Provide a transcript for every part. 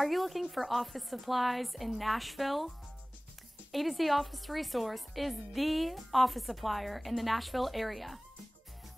Are you looking for office supplies in Nashville? A to Z Office Resource is the office supplier in the Nashville area.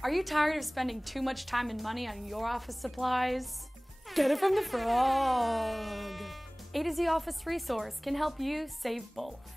Are you tired of spending too much time and money on your office supplies? Get it from the frog! A to Z Office Resource can help you save both.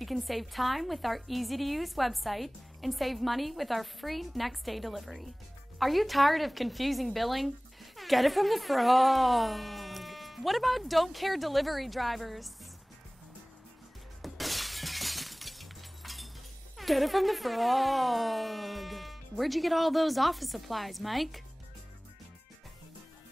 You can save time with our easy to use website and save money with our free next day delivery. Are you tired of confusing billing? Get it from the frog! What about don't care delivery drivers? Get it from the frog! Where'd you get all those office supplies, Mike?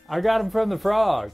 I got them from the frog.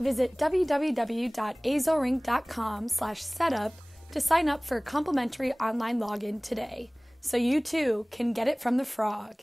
Visit www.azorink.com slash setup to sign up for a complimentary online login today so you too can get it from the frog.